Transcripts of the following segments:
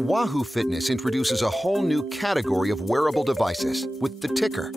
Wahoo Fitness introduces a whole new category of wearable devices with the TICKR,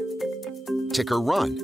TICKR Run,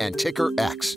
and TICKR X.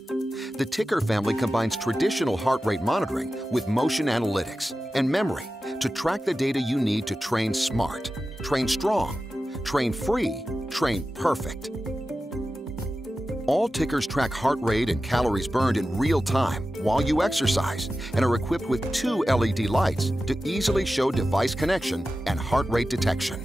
The TICKR family combines traditional heart rate monitoring with motion analytics and memory to track the data you need to train smart, train strong, train free, train perfect. All tickers track heart rate and calories burned in real time while you exercise and are equipped with two LED lights to easily show device connection and heart rate detection.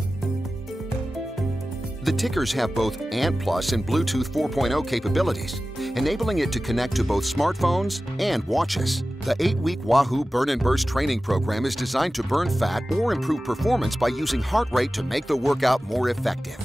The tickers have both ANT Plus and Bluetooth 4.0 capabilities, enabling it to connect to both smartphones and watches. The eight-week Wahoo Burn and Burst training program is designed to burn fat or improve performance by using heart rate to make the workout more effective.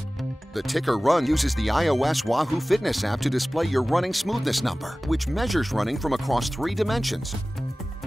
The TICKR Run uses the iOS Wahoo Fitness app to display your running smoothness number, which measures running from across three dimensions.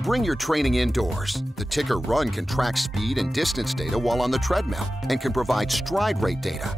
Bring your training indoors. The TICKR Run can track speed and distance data while on the treadmill and can provide stride rate data.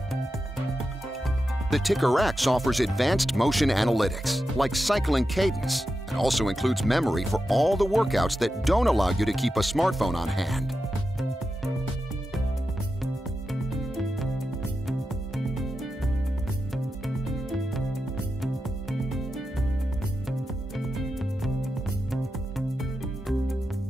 The TICKR X offers advanced motion analytics, like cycling cadence, and also includes memory for all the workouts that don't allow you to keep a smartphone on hand.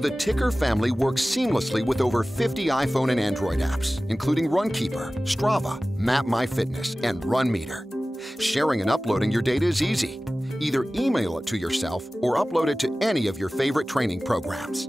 The TICKR family works seamlessly with over 50 iPhone and Android apps, including Runkeeper, Strava, MapMyFitness, and RunMeter. Sharing and uploading your data is easy. Either email it to yourself or upload it to any of your favorite training programs.